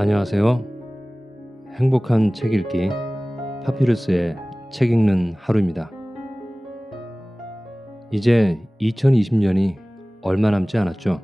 안녕하세요. 행복한 책 읽기 파피루스의 책 읽는 하루입니다. 이제 2020년이 얼마 남지 않았죠.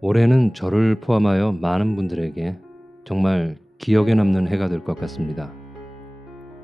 올해는 저를 포함하여 많은 분들에게 정말 기억에 남는 해가 될 것 같습니다.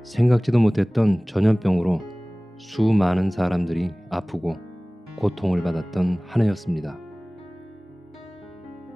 생각지도 못했던 전염병으로 수많은 사람들이 아프고 고통을 받았던 한 해였습니다.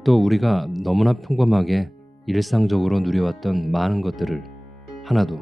또 우리가 너무나 평범하게 일상적으로 누려왔던 많은 것들을 하나도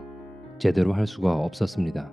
제대로 할 수가 없었습니다.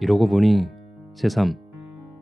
이러고 보니 새삼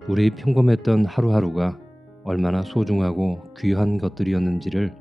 우리 평범했던 하루하루가 얼마나 소중하고 귀한 것들이었는지를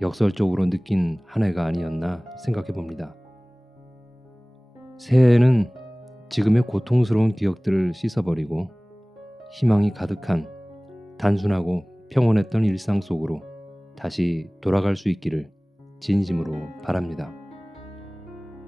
역설적으로 느낀 한 해가 아니었나 생각해 봅니다. 새해에는 지금의 고통스러운 기억들을 씻어버리고 희망이 가득한 단순하고 평온했던 일상 속으로 다시 돌아갈 수 있기를 진심으로 바랍니다.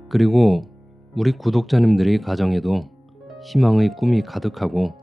그리고 우리 구독자님들의 가정에도 희망의 꿈이 가득하고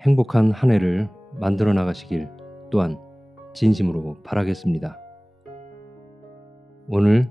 행복한 한 해를 만들어 나가시길 또한 진심으로 바라겠습니다. 오늘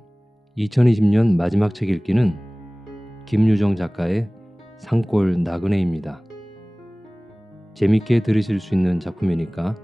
2020년 마지막 책 읽기는 김유정 작가의 산골 나그네입니다. 재밌게 들으실 수 있는 작품이니까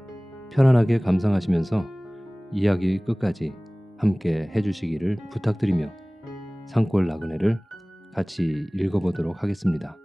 편안하게 감상하시면서 이야기 끝까지 함께 해주시기를 부탁드리며 산골 나그네를 같이 읽어보도록 하겠습니다.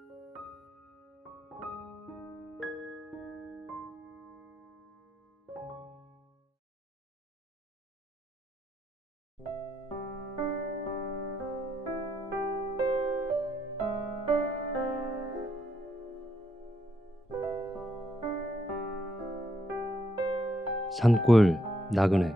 산골 나그네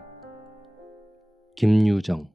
김유정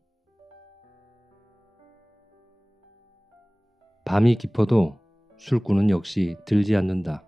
밤이 깊어도 술꾼은 역시 들지 않는다.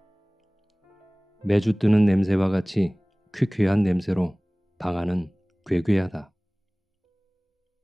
매주 뜨는 냄새와 같이 퀴퀴한 냄새로 방 안은 괴괴하다.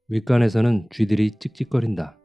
윗간에서는 쥐들이 찍찍거린다.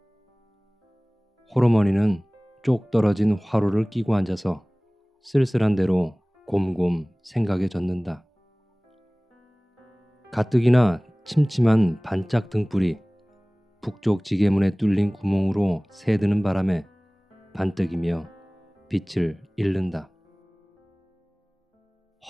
호르머니는 쪽 떨어진 화로를 끼고 앉아서 쓸쓸한 대로 곰곰 생각에 젖는다. 가뜩이나 침침한 반짝 등불이 북쪽 지게문에 뚫린 구멍으로 새드는 바람에 반뜩이며 빛을 잃는다.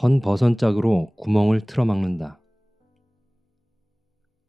헌 버선짝으로 구멍을 틀어막는다.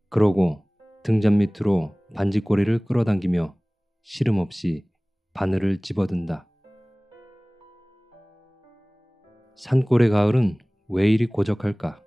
그러고 등잔 밑으로 반지꼬리를 끌어당기며 시름없이 바늘을 집어든다. 산골의 가을은 왜 이리 고적할까?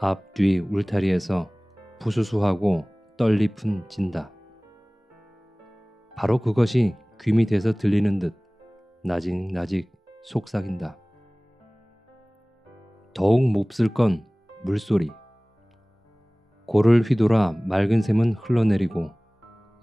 앞뒤 울타리에서 부수수하고 떨리푼 진다. 바로 그것이 귀 밑에서 들리는 듯 나직나직 속삭인다. 더욱 몹쓸 건 물소리. 고를 휘돌아 맑은 샘은 흘러내리고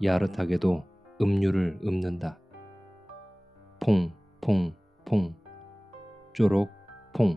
야릇하게도 음유를 읊는다. 퐁, 퐁, 퐁, 쪼록, 퐁.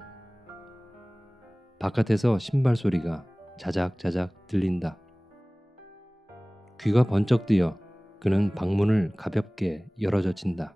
바깥에서 신발 소리가 자작자작 들린다. 귀가 번쩍 뜨여 그는 방문을 가볍게 열어젖힌다.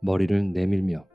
머리를 내밀며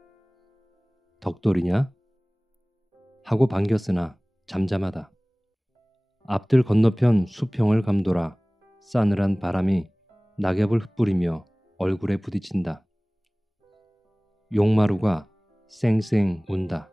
덕돌이냐? 하고 반겼으나 잠잠하다. 앞들 건너편 수평을 감돌아 싸늘한 바람이 낙엽을 흩뿌리며 얼굴에 부딪힌다. 용마루가 쌩쌩 운다.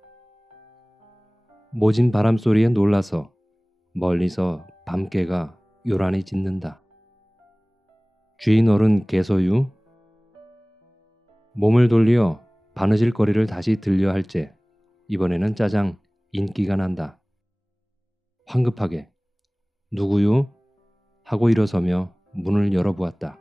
모진 바람 소리에 놀라서 멀리서 밤개가 요란히 짖는다. 주인 어른 개소유 몸을 돌려 바느질 거리를 다시 들려 할제 이번에는 짜장 인기가 난다. 황급하게 누구유? 하고 일어서며 문을 열어보았다.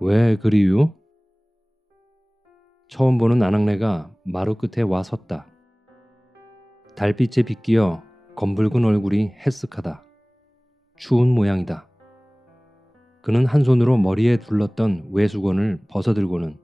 왜 그리유? 처음 보는 아낙네가 마루 끝에 와 섰다. 달빛에 비끼어 검붉은 얼굴이 해쓱하다. 추운 모양이다. 그는 한 손으로 머리에 둘렀던 외수건을 벗어들고는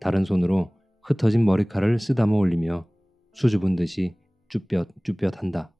다른 손으로 흩어진 머리카락을 쓰다듬어 올리며 수줍은 듯이 쭈뼛쭈뼛한다.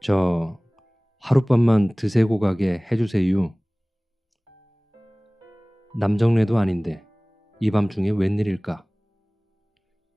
저 하룻밤만 드세고 가게 해주세요. 남정네도 아닌데 이 밤중에 웬일일까?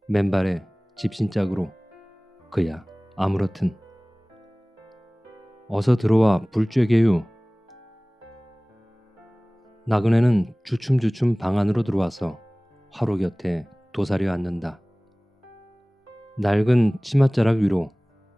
맨발에 집신짝으로 그야 아무렇든 어서 들어와 불 쬐게유. 나그네는 주춤주춤 방 안으로 들어와서 화로 곁에 도사려 앉는다. 낡은 치맛자락 위로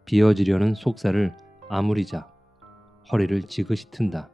비어지려는 속살을 아무리자 허리를 지그시 튼다.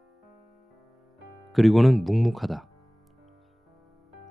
그리고는 묵묵하다.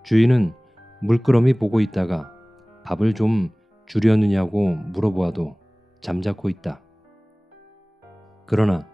주인은 물끄러미 보고 있다가 밥을 좀 주려느냐고 물어보아도 잠자코 있다. 그러나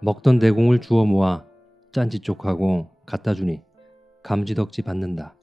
먹던 대공을 주워 모아 짠지 쪽하고 갖다 주니 감지덕지 받는다.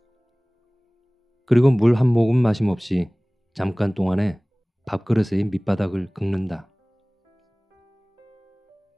그리고 물 한 모금 마심 없이 잠깐 동안에 밥그릇의 밑바닥을 긁는다.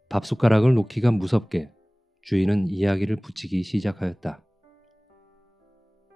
밥숟가락을 놓기가 무섭게 주인은 이야기를 붙이기 시작하였다.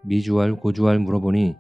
미주알 고주알 물어보니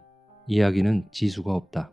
이야기는 지수가 없다.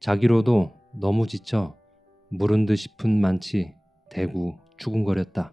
자기로도 너무 지쳐 물은 듯 싶은 만치 대구 추궁거렸다.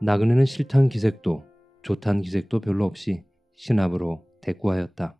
나그네는 싫단 기색도 좋단 기색도 별로 없이 신압으로 대꾸하였다.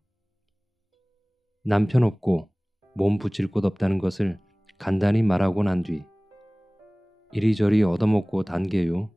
남편 없고 몸 붙일 곳 없다는 것을 간단히 말하고 난 뒤 이리저리 얻어먹고 단계요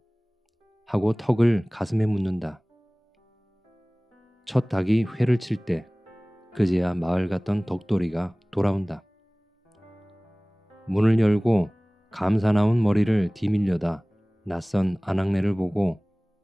하고 턱을 가슴에 묻는다. 첫 닭이 회를 칠 때 그제야 마을 갔던 덕돌이가 돌아온다. 문을 열고 감사 나온 머리를 뒤밀려다 낯선 아낙네를 보고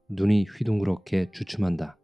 눈이 휘둥그렇게 주춤한다.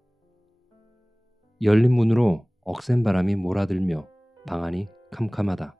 열린 문으로 억센 바람이 몰아들며 방 안이 캄캄하다.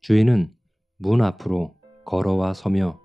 주인은 문 앞으로 걸어와 서며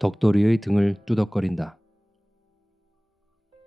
덕돌이의 등을 뚜덕거린다.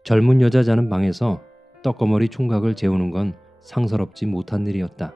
젊은 여자 자는 방에서 떡거머리 총각을 재우는 건 상서롭지 못한 일이었다.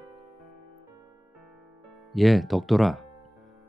예, 덕돌아.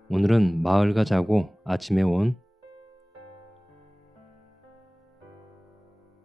오늘은 마을가 자고 아침에 온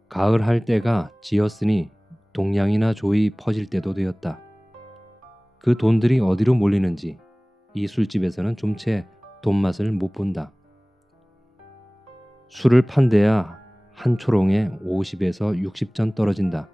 가을 할 때가 지었으니 동양이나 조이 퍼질 때도 되었다. 그 돈들이 어디로 몰리는지 이 술집에서는 좀 채 돈맛을 못 본다. 술을 판대야 한 초롱에 50에서 60전 떨어진다.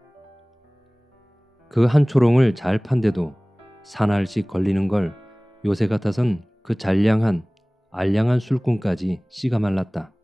그 한 초롱을 잘 판대도 사나흘씩 걸리는 걸 요새 같아선 그 잔량한 알량한 술꾼까지 씨가 말랐다.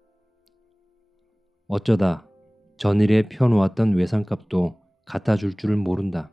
어쩌다 전일에 펴놓았던 외상값도 갖다 줄 줄을 모른다.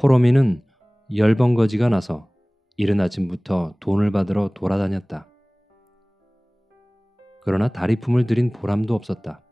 호러미는 열번거지가 나서 이른 아침부터 돈을 받으러 돌아다녔다. 그러나 다리 품을 들인 보람도 없었다.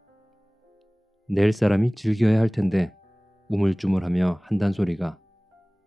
낼 사람이 즐겨야 할 텐데 우물쭈물하며 한단 소리가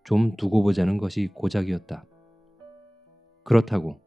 좀 두고 보자는 것이 고작이었다. 그렇다고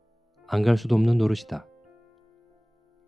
안 갈 수도 없는 노릇이다.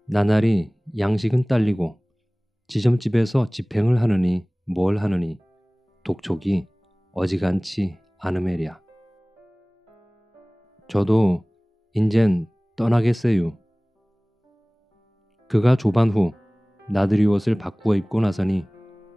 나날이 양식은 딸리고 지점집에서 집행을 하느니 뭘 하느니 독촉이 어지간치 않으매랴. 저도 인젠 떠나겠어요. 그가 조반 후 나들이 옷을 바꾸어 입고 나서니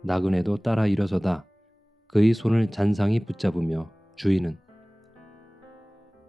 나그네도 따라 일어서다. 그의 손을 잔상히 붙잡으며 주인은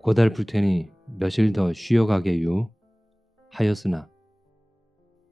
고달플 테니 며칠 더 쉬어가게유 하였으나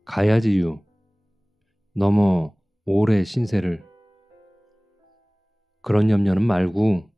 가야지유. 너무 오래 신세를. 그런 염려는 말고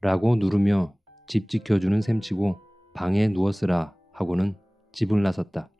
라고 누르며 집 지켜주는 셈치고 방에 누웠으라 하고는 집을 나섰다.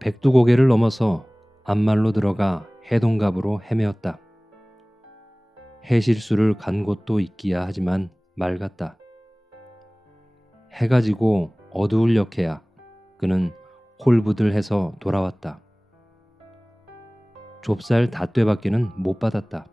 백두고개를 넘어서 앞말로 들어가 해동갑으로 헤매었다. 해실수를 간 곳도 있기야 하지만 맑았다. 해가 지고 어두울 역해야 그는 홀부들해서 돌아왔다. 좁쌀 닷되밖에는 못 받았다.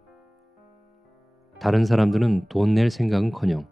다른 사람들은 돈 낼 생각은커녕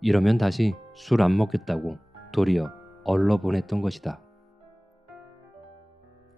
이러면 다시 술 안 먹겠다고 도리어 얼러 보냈던 것이다.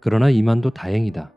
그러나 이만도 다행이다.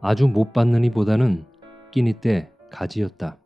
아주 못 받는 이보다는 끼니 때 가지였다.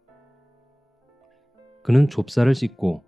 그는 좁쌀을 씻고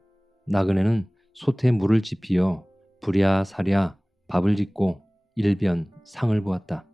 나그네는 솥에 물을 지피어 부랴사랴 밥을 짓고 일변 상을 보았다.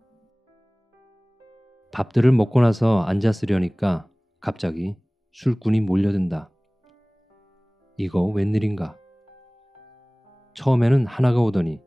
밥들을 먹고 나서 앉았으려니까 갑자기 술꾼이 몰려든다. 이거 웬일인가? 처음에는 하나가 오더니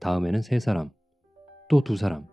다음에는 세 사람, 또 두 사람,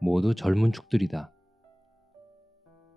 모두 젊은 축들이다.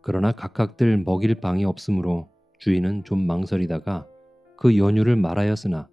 그러나 각각들 먹일 방이 없으므로 주인은 좀 망설이다가 그 연유를 말하였으나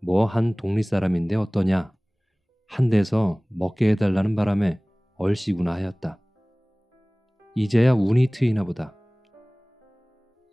뭐 한 독립 사람인데 어떠냐 한 데서 먹게 해달라는 바람에 얼씨구나 하였다. 이제야 운이 트이나 보다.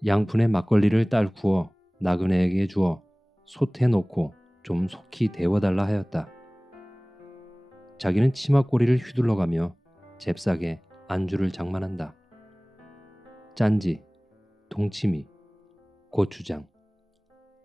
양푼에 막걸리를 딸 구워 나그네에게 주어 솥에 놓고 좀 속히 데워달라 하였다. 자기는 치마꼬리를 휘둘러가며 잽싸게 안주를 장만한다. 짠지, 동치미, 고추장,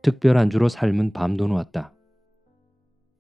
특별 안주로 삶은 밤도 놓았다.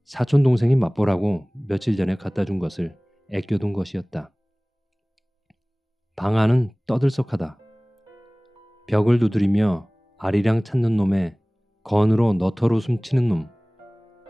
사촌 동생이 맛보라고 며칠 전에 갖다 준 것을 애껴둔 것이었다. 방 안은 떠들썩하다. 벽을 두드리며 아리랑 찾는 놈에 건으로 너털 웃음 치는 놈,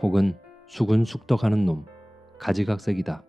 혹은 수군 숙덕하는 놈, 가지각색이다.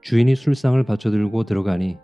주인이 술상을 받쳐들고 들어가니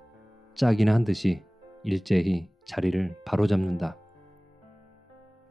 짝이나 한 듯이 일제히 자리를 바로잡는다.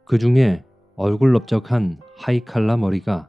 그 중에 얼굴 넓적한 하이칼라 머리가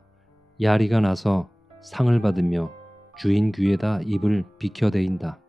야리가 나서 상을 받으며 주인 귀에다 입을 비켜대인다.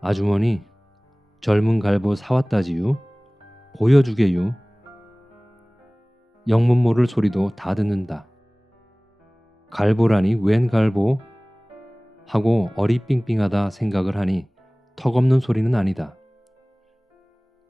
아주머니, 젊은 갈보 사왔다지유? 보여주게유? 영문 모를 소리도 다 듣는다. 갈보라니 웬 갈보? 하고 어리삥삥하다 생각을 하니 턱없는 소리는 아니다.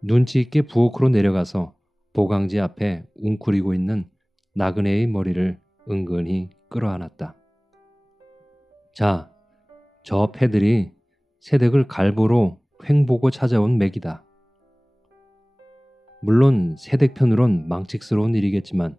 눈치 있게 부엌으로 내려가서 보강지 앞에 웅크리고 있는 나그네의 머리를 은근히 끌어안았다. 자, 저 패들이 새댁을 갈보로 횡보고 찾아온 맥이다. 물론 새댁편으론 망측스러운 일이겠지만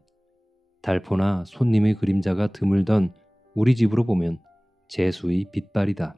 달포나 손님의 그림자가 드물던 우리 집으로 보면 재수의 빛발이다.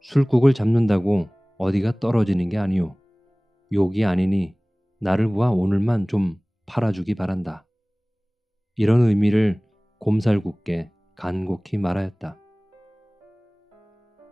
술국을 잡는다고 어디가 떨어지는 게 아니오. 욕이 아니니 나를 보아 오늘만 좀 팔아주기 바란다. 이런 의미를 곰살궂게 간곡히 말하였다.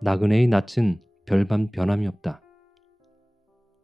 나그네의 낯은 별반 변함이 없다.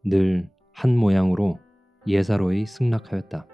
늘 한 모양으로 예사로이 승낙하였다.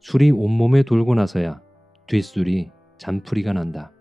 술이 온몸에 돌고 나서야 뒷술이 잔풀이가 난다.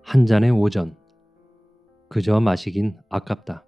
한 잔의 오전. 그저 마시긴 아깝다.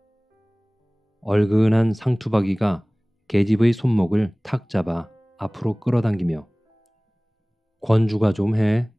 얼근한 상투박이가 계집의 손목을 탁 잡아 앞으로 끌어당기며 권주가 좀 해.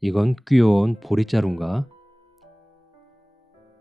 이건 귀여운 보리자루인가?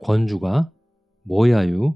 권주가? 뭐야유?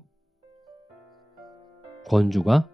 권주가?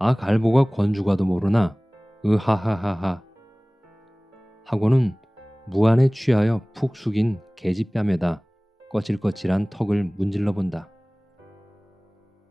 아 갈보가 권주가도 모르나? 으하하하하. 하고는 무안에 취하여 푹 숙인 계집뺨에다 거칠거칠한 턱을 문질러 본다.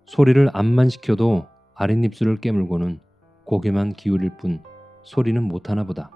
소리를 암만 시켜도 아랫입술을 깨물고는 고개만 기울일 뿐 소리는 못하나 보다.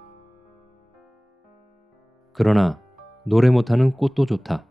그러나 노래 못하는 꽃도 좋다.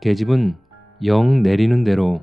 계집은 영 내리는 대로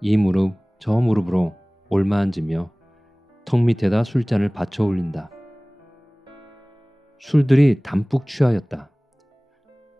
이 무릎 저 무릎으로 올마 앉으며 턱 밑에다 술잔을 받쳐 올린다. 술들이 담뿍 취하였다.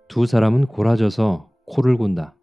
두 사람은 골아져서 코를 곤다.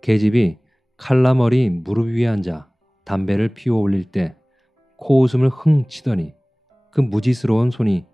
계집이 칼라머리 무릎 위에 앉아 담배를 피워 올릴 때 코웃음을 흥 치더니 그 무지스러운 손이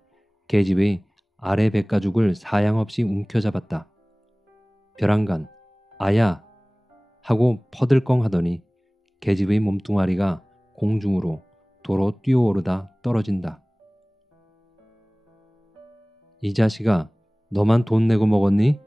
계집의 아래 백가죽을 사양 없이 움켜잡았다. 벼랑간 아야 하고 퍼들껑 하더니 계집의 몸뚱아리가 공중으로 도로 뛰어오르다 떨어진다. 이 자식아 너만 돈 내고 먹었니?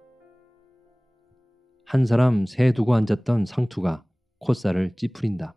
한 사람 새 두고 앉았던 상투가 콧살을 찌푸린다.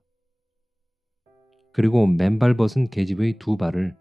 그리고 맨발 벗은 계집의 두 발을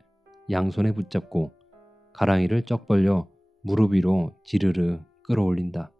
양손에 붙잡고 가랑이를 쩍 벌려 무릎 위로 지르르 끌어올린다.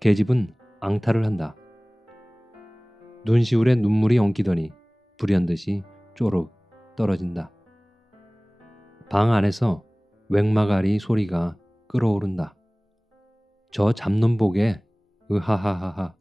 계집은 앙탈을 한다. 눈시울에 눈물이 엉키더니 불현듯이 쪼록 떨어진다. 방 안에서 웽마가리 소리가 끓어오른다. 저 잡놈복에 으하하하하.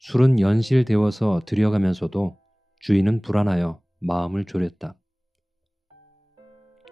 술은 연실되어서 들여가면서도 주인은 불안하여 마음을 졸였다.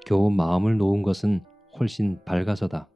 겨우 마음을 놓은 것은 훨씬 밝아서다.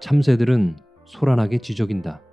참새들은 소란하게 지저긴다.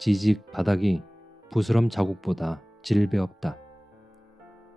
지직 바닥이 부스럼 자국보다 질배 없다.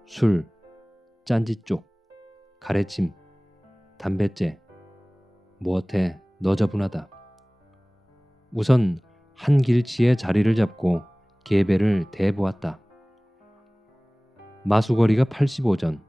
술, 짠지 쪽, 가래침, 담뱃재, 무엇에 너저분하다. 우선 한 길치의 자리를 잡고 계배를 대보았다. 마수거리가 85전,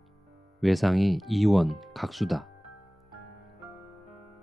외상이 2원 각수다.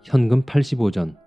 현금 85전,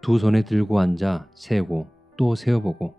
두 손에 들고 앉아 세고 또 세어보고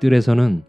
뜰에서는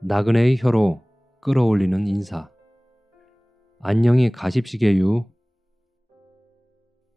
나그네의 혀로 끌어올리는 인사. 안녕히 가십시게유.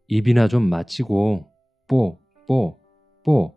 입이나 좀 마치고 뽀, 뽀, 뽀.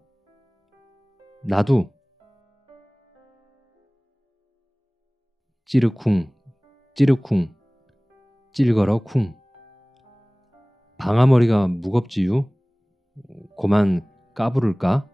나도. 찌르쿵, 찌르쿵, 찔거러 쿵. 방아머리가 무겁지유? 고만 까부를까?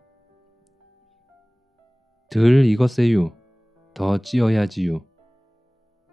들 익었세유. 더 찌어야지유.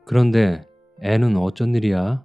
그런데 애는 어쩐 일이야?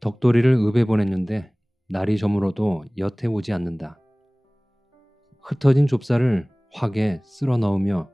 덕돌이를 읍에 보냈는데 날이 저물어도 여태 오지 않는다. 흩어진 좁쌀을 확에 쓸어 넣으며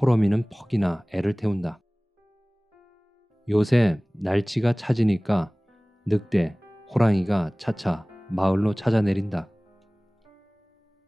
호러미는 퍽이나 애를 태운다. 요새 날치가 찾으니까 늑대, 호랑이가 차차 마을로 찾아내린다.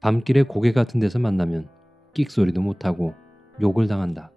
밤길에 고개 같은 데서 만나면 끽소리도 못하고 욕을 당한다.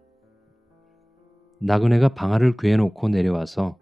나그네가 방아를 괴놓고 내려와서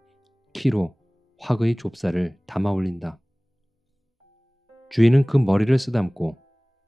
키로 확의 좁쌀을 담아 올린다. 주인은 그 머리를 쓰담고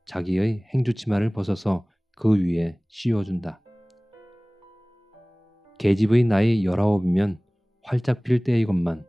자기의 행주치마를 벗어서 그 위에 씌워준다. 계집의 나이 열아홉이면 활짝 필 때이건만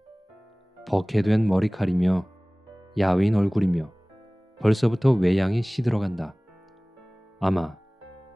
버케된 머리칼이며 야윈 얼굴이며 벌써부터 외양이 시들어간다. 아마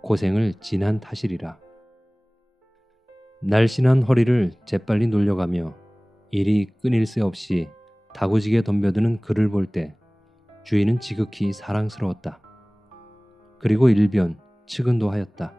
고생을 지난 탓이리라. 날씬한 허리를 재빨리 놀려가며 일이 끊일 새 없이 다구지게 덤벼드는 그를 볼 때 주인은 지극히 사랑스러웠다. 그리고 일변 측은도 하였다.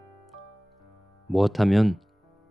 무엇하면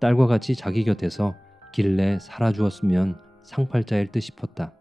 딸과 같이 자기 곁에서 길래 살아주었으면 상팔자일 듯 싶었다.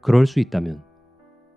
그럴 수 있다면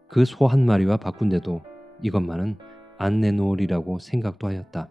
그 소 한 마리와 바꾼데도 이것만은 안 내놓으리라고 생각도 하였다.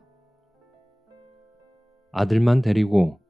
아들만 데리고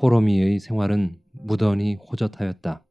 호러미의 생활은 무던히 호젓하였다.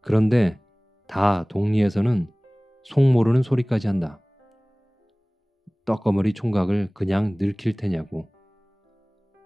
그런데 다 동리에서는 속 모르는 소리까지 한다. 떡거머리 총각을 그냥 늙힐 테냐고.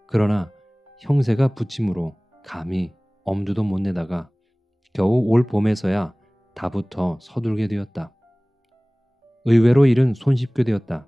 그러나 형세가 부침으로 감히 엄두도 못 내다가 겨우 올 봄에서야 다부터 서둘게 되었다. 의외로 일은 손쉽게 되었다.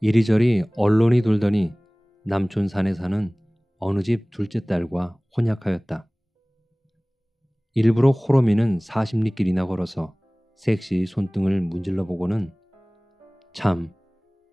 이리저리 언론이 돌더니 남촌산에 사는 어느 집 둘째 딸과 혼약하였다. 일부러 호로미는 40리길이나 걸어서 섹시 손등을 문질러 보고는 참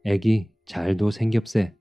애기 잘도 생겹세.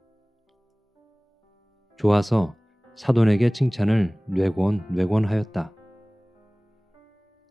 좋아서 사돈에게 칭찬을 뇌곤 뇌곤 하였다.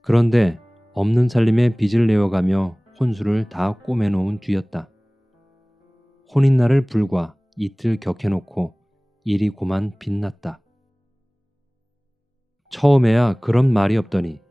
그런데 없는 살림에 빚을 내어가며 혼수를 다 꼬매놓은 뒤였다. 혼인날을 불과 이틀 격해놓고 일이 고만 빛났다. 처음에야 그런 말이 없더니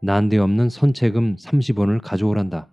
난데없는 선체금 30원을 가져오란다.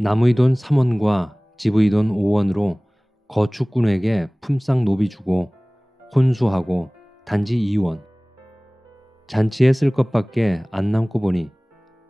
남의 돈 3원과 집의 돈 5원으로 거축꾼에게 품삯 노비 주고 혼수하고 단지 2원. 잔치에 쓸 것밖에 안 남고 보니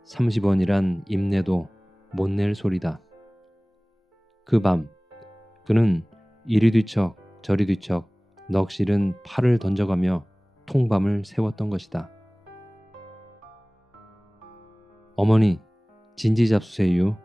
30원이란 임내도 못 낼 소리다. 그 밤 그는 이리 뒤척 저리 뒤척 넋실은 팔을 던져가며 통밤을 세웠던 것이다. 어머니 진지 잡수세요.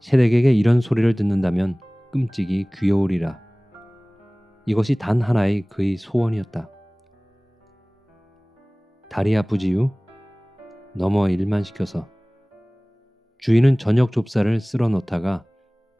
새댁에게 이런 소리를 듣는다면 끔찍이 귀여우리라. 이것이 단 하나의 그의 소원이었다. 다리 아프지유? 넘어 일만 시켜서 주인은 저녁 좁쌀을 쓸어 놓다가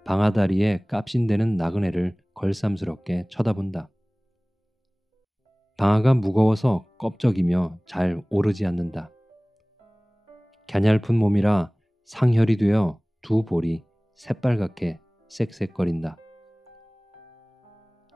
방아다리에 깝신대는 나그네를 걸삼스럽게 쳐다본다. 방아가 무거워서 껍적이며 잘 오르지 않는다. 갸냘픈 몸이라 상혈이 되어 두 볼이 새빨갛게 쌕쌕거린다.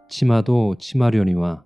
치마도 치마려니와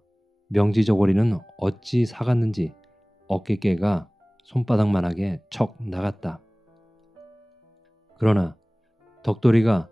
명지저고리는 어찌 사갔는지 어깨깨가 손바닥만하게 척 나갔다. 그러나 덕돌이가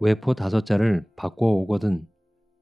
외포 다섯 자를 바꿔 오거든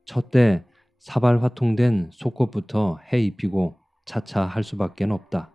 첫때 사발 화통된 속옷부터 해 입히고 차차 할 수밖엔 없다.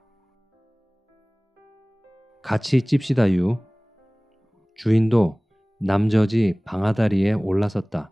같이 찝시다유. 주인도 남저지 방아다리에 올라섰다.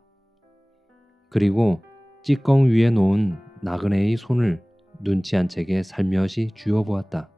그리고 찌꺼ং 위에 놓은 나그네의 손을 눈치 한 채게 살며시 쥐어보았다.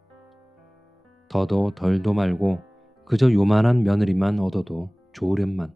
더도 덜도 말고 그저 요만한 며느리만 얻어도 좋으련만.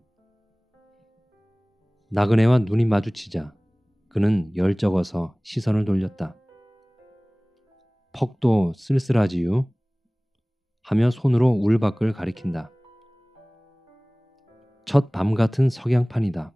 나그네와 눈이 마주치자 그는 열적어서 시선을 돌렸다. 퍽도 쓸쓸하지요? 하며 손으로 울 밖을 가리킨다. 첫 밤 같은 석양판이다.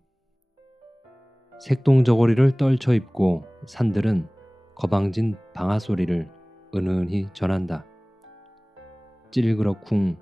색동 저고리를 떨쳐 입고 산들은 거방진 방아 소리를 은은히 전한다. 찔그럭쿵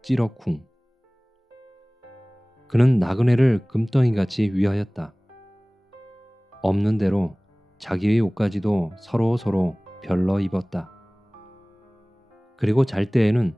찌럭쿵 그는 나그네를 금덩이같이 위하였다. 없는 대로 자기의 옷까지도 서로 서로 별러 입었다. 그리고 잘 때에는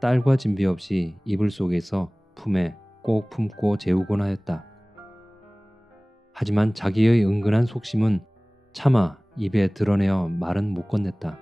딸과 진비 없이 이불 속에서 품에 꼭 품고 재우곤 하였다. 하지만 자기의 은근한 속심은 차마 입에 드러내어 말은 못 건넸다.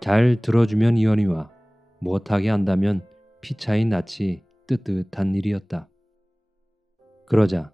잘 들어주면 이언이와 못하게 한다면 피차인 낯이 뜨뜻한 일이었다. 그러자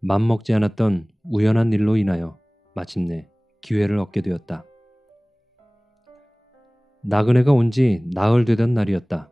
맘먹지 않았던 우연한 일로 인하여 마침내 기회를 얻게 되었다. 나그네가 온 지 나흘 되던 날이었다.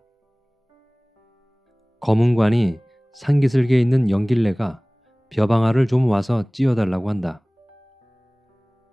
검은관이 산기슭에 있는 연길래가 벼방아를 좀 와서 찧어달라고 한다.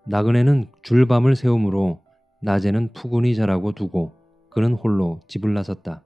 나그네는 줄밤을 세우므로 낮에는 푸근히 자라고 두고 그는 홀로 집을 나섰다.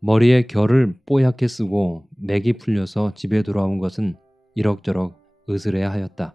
머리에 결을 뽀얗게 쓰고 맥이 풀려서 집에 돌아온 것은 이럭저럭 으스레야 하였다.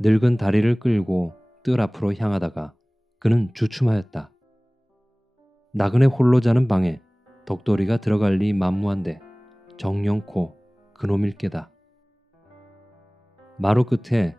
늙은 다리를 끌고 뜰 앞으로 향하다가 그는 주춤하였다. 나그네 홀로 자는 방에 덕돌이가 들어갈 리 만무한데 정령코 그놈일 게다. 마루 끝에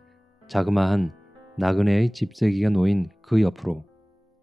자그마한 나그네의 집세기가 놓인 그 옆으로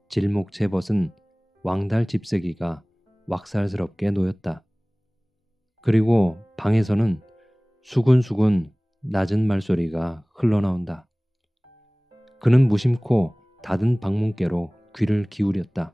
질목채 벗은 왕달 집세기가 왁살스럽게 놓였다. 그리고 방에서는 수군수군 낮은 말소리가 흘러나온다. 그는 무심코 닫은 방문께로 귀를 기울였다.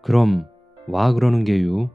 그럼 와 그러는 게유?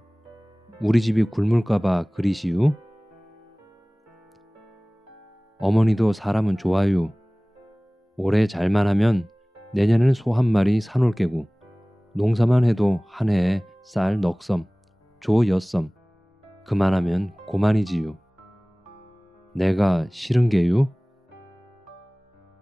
우리 집이 굶을까봐 그리시유? 어머니도 사람은 좋아요. 올해 잘만 하면 내년에는 소 한 마리 사놓을 게고 농사만 해도 한 해에 쌀 넉섬, 조 여섬, 그만하면 고만이지요. 내가 싫은 게유?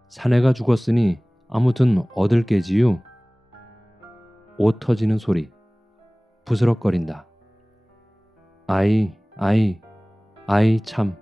사내가 죽었으니 아무튼 얻을 게지요. 옷 터지는 소리, 부스럭거린다. 아이, 아이, 아이 참,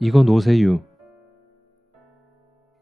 이거 노세유.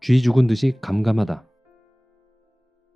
쥐 죽은 듯이 감감하다.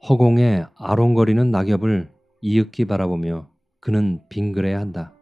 허공에 아롱거리는 낙엽을 이윽히 바라보며 그는 빙그레야 한다.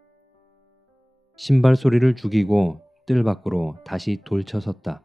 신발 소리를 죽이고 뜰 밖으로 다시 돌쳐섰다.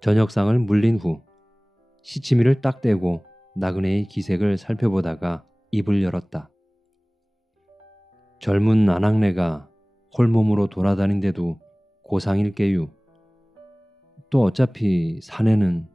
저녁상을 물린 후 시치미를 딱 떼고 나그네의 기색을 살펴보다가 입을 열었다. 젊은 아낙네가 홀몸으로 돌아다닌데도 고상일게유. 또 어차피 사내는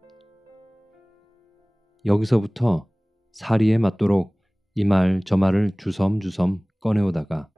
여기서부터 사리에 맞도록 이 말 저 말을 주섬주섬 꺼내오다가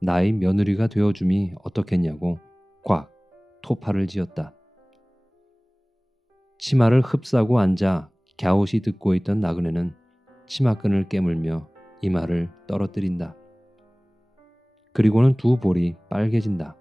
나의 며느리가 되어줌이 어떻겠냐고 꽉 토파를 지었다. 치마를 흡사고 앉아 갸웃이 듣고 있던 나그네는 치마끈을 깨물며 이 말을 떨어뜨린다. 그리고는 두 볼이 빨개진다.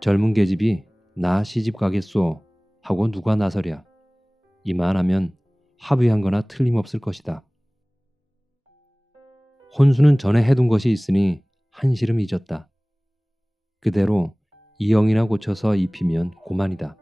젊은 계집이 나 시집 가겠소 하고 누가 나서랴. 이만하면 합의한 거나 틀림없을 것이다. 혼수는 전에 해둔 것이 있으니 한시름 잊었다. 그대로 이영이나 고쳐서 입히면 고만이다.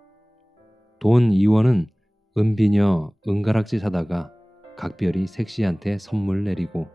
돈 이원은 은비녀 은가락지 사다가 각별히 색시한테 선물 내리고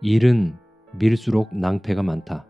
일은 밀수록 낭패가 많다.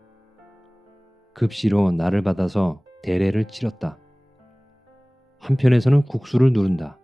급시로 나를 받아서 대례를 치렀다. 한편에서는 국수를 누른다.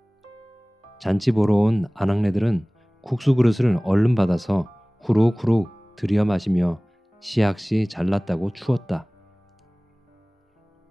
잔치 보러 온 아낙네들은 국수 그릇을 얼른 받아서 후룩후룩 들여 마시며 시약시 잘났다고 추었다.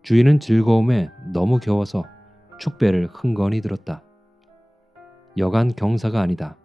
주인은 즐거움에 너무 겨워서 축배를 흥건히 들었다. 여간 경사가 아니다.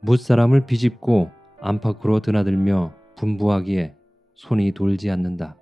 무사람을 비집고 안팎으로 드나들며 분부하기에 손이 돌지 않는다.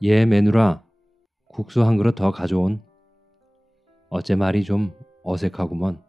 예, 매누라, 국수 한 그릇 더 가져온. 어째 말이 좀 어색하구먼.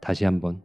다시 한번.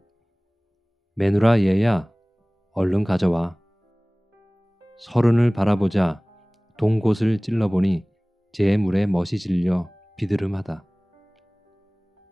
매누라 얘야, 얼른 가져와. 서른을 바라보자 동곳을 찔러보니 제 물에 멋이 질려 비드름하다.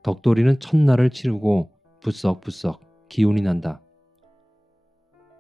덕돌이는 첫날을 치르고 부썩부썩 기운이 난다.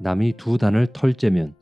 남이 두 단을 털째면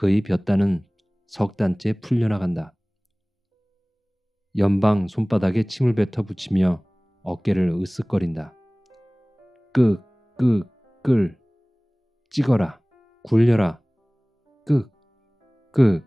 그의 볕단은 석 단째 풀려나간다. 연방 손바닥에 침을 뱉어 붙이며 어깨를 으쓱거린다. 끄, 끄, 끌. 찍어라. 굴려라. 끄, 끄.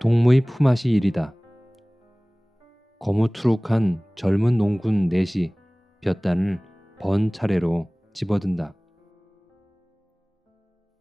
동무의 품앗이 일이다. 거무투룩한 젊은 농군 넷이 볕단을 번 차례로 집어든다.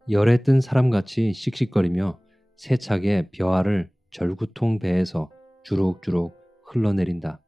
열에 뜬 사람같이 씩씩거리며 세차게 벼알을 절구통 배에서 주룩주룩 흘러내린다.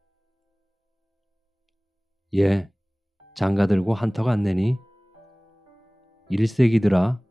예, 장가 들고 한턱 안 내니? 일세기들아,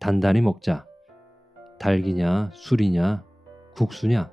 단단히 먹자. 달기냐, 술이냐, 국수냐?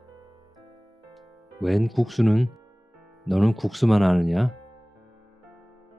웬 국수는 너는 국수만 아느냐?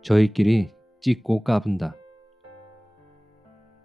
저희끼리 찢고 까분다.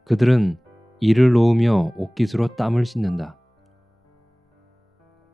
그들은 이를 놓으며 옷깃으로 땀을 씻는다.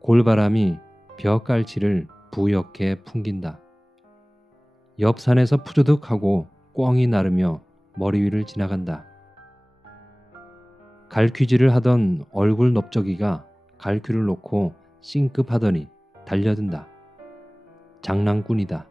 골바람이 벼깔치를 부옇게 풍긴다. 옆 산에서 푸드득하고 꿩이 나르며 머리 위를 지나간다. 갈퀴질을 하던 얼굴 넓적이가 갈퀴를 놓고 싱급하더니 달려든다. 장난꾼이다.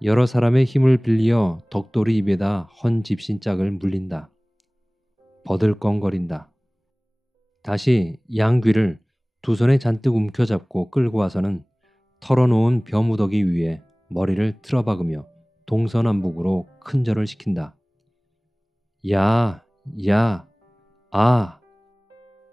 여러 사람의 힘을 빌려 덕돌이 입에다 헌 집신짝을 물린다. 버들컹거린다. 다시 양귀를 두 손에 잔뜩 움켜잡고 끌고 와서는 털어놓은 벼무더기 위에 머리를 틀어박으며 동서남북으로 큰 절을 시킨다. 야, 야, 아,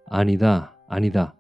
아니다, 아니다.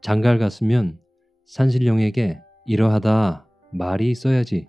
장갈 갔으면 산신령에게 이러하다 말이 있어야지.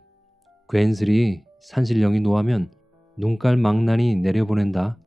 괜스리 산신령이 노하면 눈깔 망난이 내려보낸다.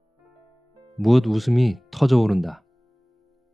무엇 웃음이 터져오른다.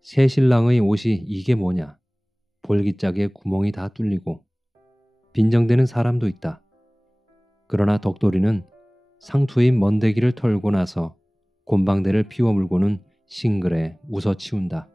새 신랑의 옷이 이게 뭐냐. 볼기짝에 구멍이 다 뚫리고 빈정대는 사람도 있다. 그러나 덕돌이는 상투의 먼데기를 털고 나서 곤방대를 피워 물고는 싱글에 웃어치운다.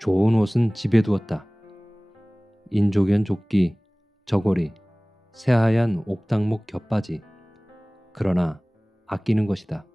좋은 옷은 집에 두었다. 인조견 조끼, 저고리, 새하얀 옥당목 겹바지. 그러나 아끼는 것이다.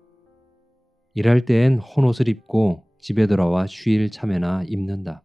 일할 때엔 헌옷을 입고 집에 들어와 쉬일 참에나 입는다.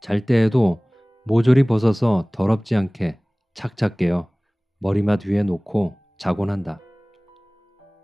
잘 때에도 모조리 벗어서 더럽지 않게 착착 깨어 머리맡 위에 놓고 자곤 한다.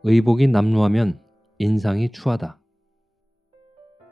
의복이 남루하면 인상이 추하다.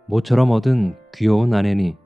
모처럼 얻은 귀여운 아내니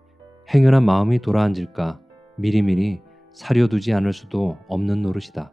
행여나 마음이 돌아앉을까 미리미리 사려두지 않을 수도 없는 노릇이다.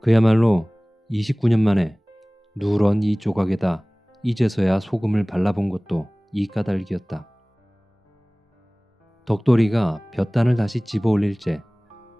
그야말로 29년 만에 누런 이 조각에다 이제서야 소금을 발라본 것도 이 까닭이었다. 덕돌이가 볕단을 다시 집어 올릴째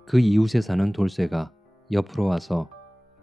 그 이웃에 사는 돌쇠가 옆으로 와서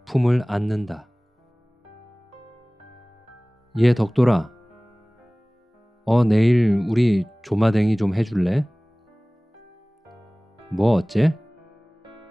품을 안는다. 예, 덕돌아. 어, 내일 우리 조마댕이 좀 해줄래? 뭐 어째?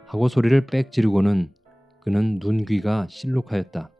하고 소리를 빽 지르고는 그는 눈 귀가 실룩하였다.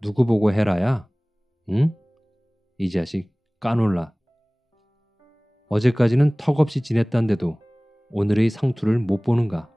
누구 보고 해라야? 응? 이 자식 까놀라. 어제까지는 턱없이 지냈단데도 오늘의 상투를 못 보는가?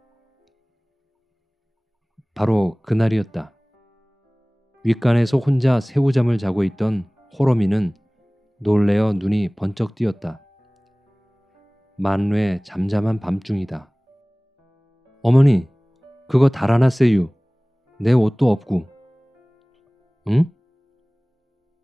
바로 그날이었다. 윗간에서 혼자 새우잠을 자고 있던 호러미는 놀래어 눈이 번쩍 띄었다. 만뇌 잠잠한 밤중이다. 어머니, 그거 달아났어요. 내 옷도 없고. 응?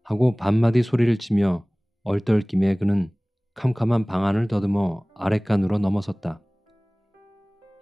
하고 반마디 소리를 치며 얼떨김에 그는 캄캄한 방 안을 더듬어 아랫간으로 넘어섰다.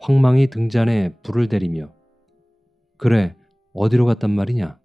황망히 등잔에 불을 대리며 그래 어디로 갔단 말이냐?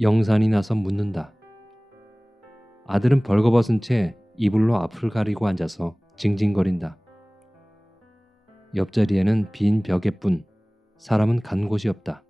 영산이 나서 묻는다. 아들은 벌거벗은 채 이불로 앞을 가리고 앉아서 징징거린다. 옆자리에는 빈 벽에뿐 사람은 간 곳이 없다.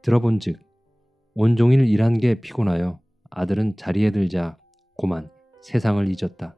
들어본즉 온종일 일한 게 피곤하여 아들은 자리에 들자 고만 세상을 잊었다.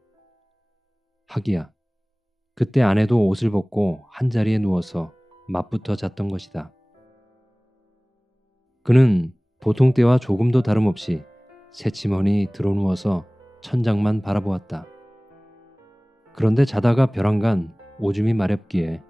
하기야 그때 아내도 옷을 벗고 한자리에 누워서 맞붙어 잤던 것이다. 그는 보통 때와 조금도 다름없이 새침원이 들어누워서 천장만 바라보았다. 그런데 자다가 벼랑간 오줌이 마렵기에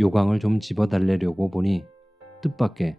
요강을 좀 집어달래려고 보니 뜻밖의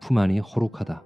품 안이 허룩하다.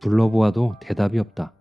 불러보아도 대답이 없다.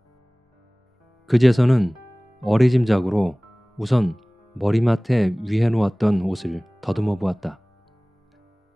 그제서는 어리짐작으로 우선 머리맡에 위해 놓았던 옷을 더듬어 보았다.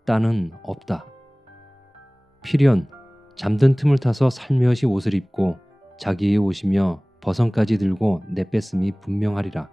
따는 없다. 필연 잠든 틈을 타서 살며시 옷을 입고 자기의 옷이며 버선까지 들고 내뺐음이 분명하리라.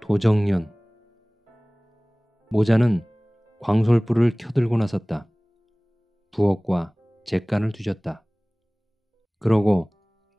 도정년 모자는 광솔불을 켜들고 나섰다. 부엌과 잿간을 뒤졌다. 그러고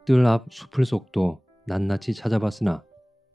뜰앞 숲을 속도 낱낱이 찾아봤으나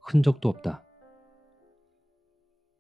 흔적도 없다.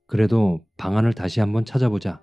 그래도 방안을 다시 한번 찾아보자.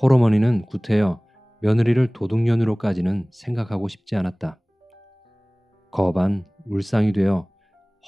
호러머니는 구태여 며느리를 도둑년으로까지는 생각하고 싶지 않았다. 거반 울상이 되어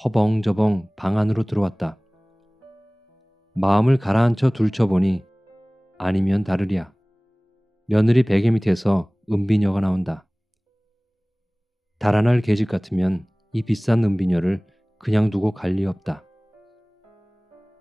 허벙저벙 방 안으로 들어왔다. 마음을 가라앉혀 둘쳐보니 아니면 다르랴. 며느리 베개 밑에서 은비녀가 나온다. 달아날 계집 같으면 이 비싼 은비녀를 그냥 두고 갈 리 없다.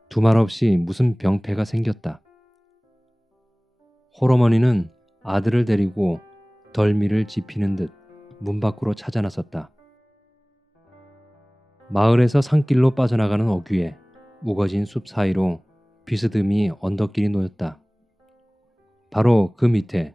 두말 없이 무슨 병폐가 생겼다. 홀어머니는 아들을 데리고 덜미를 지피는 듯 문 밖으로 찾아 나섰다. 마을에서 산길로 빠져나가는 어귀에 우거진 숲 사이로 비스듬히 언덕길이 놓였다. 바로 그 밑에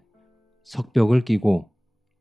석벽을 끼고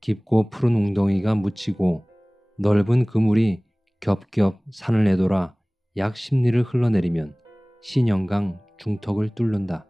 깊고 푸른 웅덩이가 묻히고 넓은 그물이 겹겹 산을 내돌아 약 10리를 흘러내리면 신영강 중턱을 뚫는다.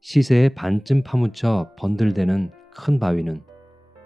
시세에 반쯤 파묻혀 번들대는 큰 바위는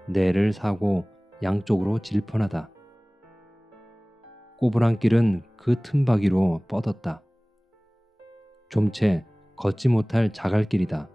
내를 사고 양쪽으로 질펀하다. 꼬부랑길은 그 틈바위로 뻗었다. 좀 채 걷지 못할 자갈길이다.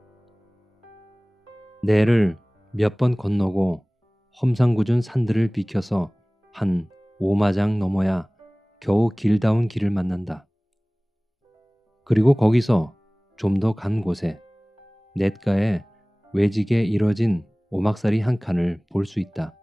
내를 몇 번 건너고 험상궂은 산들을 비켜서 한 오마장 넘어야 겨우 길다운 길을 만난다. 그리고 거기서 좀 더 간 곳에 냇가에 외직에 이뤄진 오막살이 한 칸을 볼 수 있다.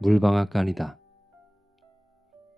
물방앗간이다.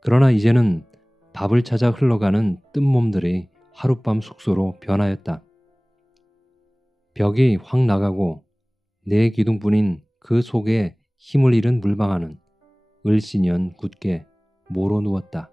그러나 이제는 밥을 찾아 흘러가는 뜬몸들이 하룻밤 숙소로 변하였다. 벽이 확 나가고 네 기둥뿐인 그 속에 힘을 잃은 물방아는 을씨년 굳게 모로 누웠다.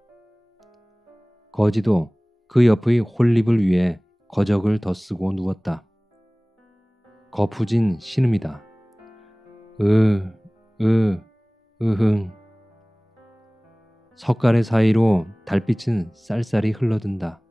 거지도 그 옆의 홀립을 위해 거적을 덧쓰고 누웠다. 거푸진 신음이다. 으, 으, 으흥. 석가래 사이로 달빛은 쌀쌀이 흘러든다.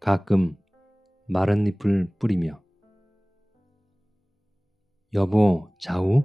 가끔 마른 잎을 뿌리며 여보 자우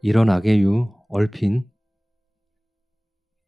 일어나게유 얼핀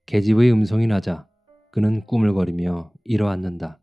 계집의 음성이 나자 그는 꾸물거리며 일어앉는다.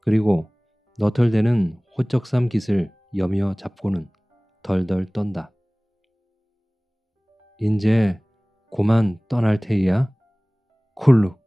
그리고 너털대는 호적삼 깃을 여며 잡고는 덜덜 떤다. 인제 고만 떠날 테이야? 쿨룩.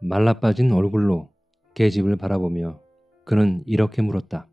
말라 빠진 얼굴로 계집을 바라보며 그는 이렇게 물었다.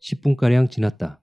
10분가량 지났다.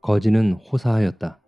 거지는 호사하였다.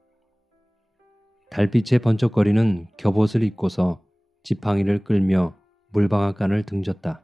달빛에 번쩍거리는 겹옷을 입고서 지팡이를 끌며 물방앗간을 등졌다.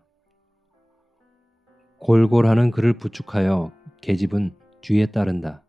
골골하는 그를 부축하여 계집은 뒤에 따른다.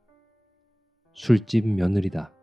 술집 며느리다.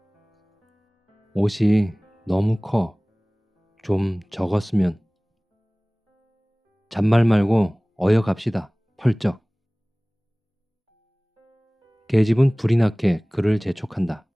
옷이 너무 커. 좀 적었으면. 잔말 말고 어여 갑시다. 펄쩍. 계집은 불이 나게 그를 재촉한다.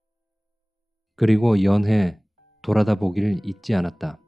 그리고 연해 돌아다 보길 잊지 않았다.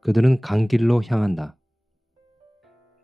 그들은 강길로 향한다.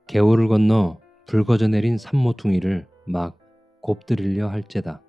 개울을 건너 붉어져 내린 산모퉁이를 막 곱들이려 할제다.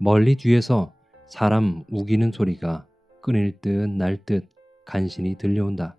멀리 뒤에서 사람 우기는 소리가 끊일 듯 날 듯 간신히 들려온다.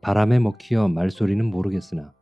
바람에 먹히어 말소리는 모르겠으나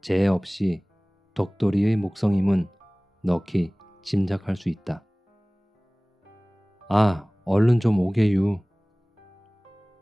재 없이 덕돌이의 목성임은 넣기 짐작할 수 있다. 아, 얼른 좀 오게유.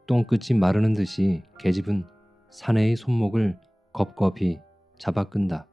똥끝이 마르는 듯이 계집은 사내의 손목을 겁겁이 잡아 끈다.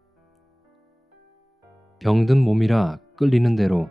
병든 몸이라 끌리는 대로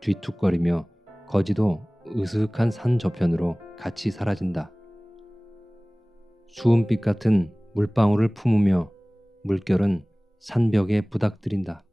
뒤툭거리며 거지도 으슥한 산 저편으로 같이 사라진다. 수은빛 같은 물방울을 품으며 물결은 산벽에 부닥들인다.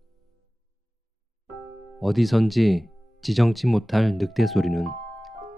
어디선지 지정치 못할 늑대 소리는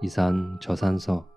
이산 저산서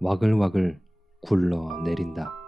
와글와글 굴러 내린다.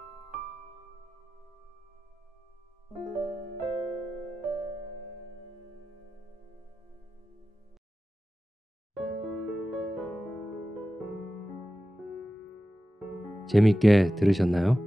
재밌게 들으셨나요?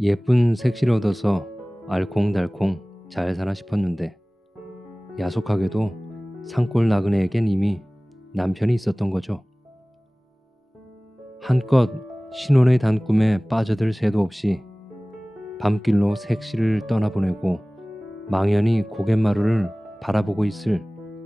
예쁜 색시를 얻어서 알콩달콩 잘 사나 싶었는데 야속하게도 산골 나그네에겐 이미 남편이 있었던 거죠. 한껏 신혼의 단꿈에 빠져들 새도 없이 밤길로 색시를 떠나보내고 망연히 고갯마루를 바라보고 있을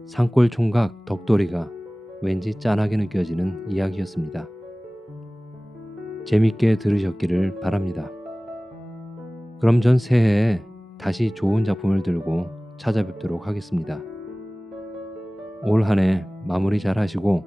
산골 총각 덕돌이가 왠지 짠하게 느껴지는 이야기였습니다. 재밌게 들으셨기를 바랍니다. 그럼 전 새해에 다시 좋은 작품을 들고 찾아뵙도록 하겠습니다. 올 한 해 마무리 잘 하시고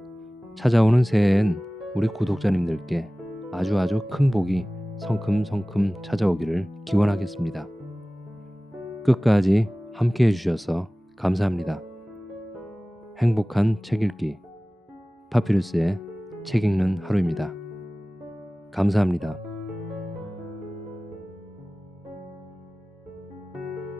찾아오는 새해엔 우리 구독자님들께 아주 아주 큰 복이 성큼성큼 찾아오기를 기원하겠습니다. 끝까지 함께 해주셔서 감사합니다. 행복한 책 읽기 파피루스의 책 읽는 하루입니다. 감사합니다.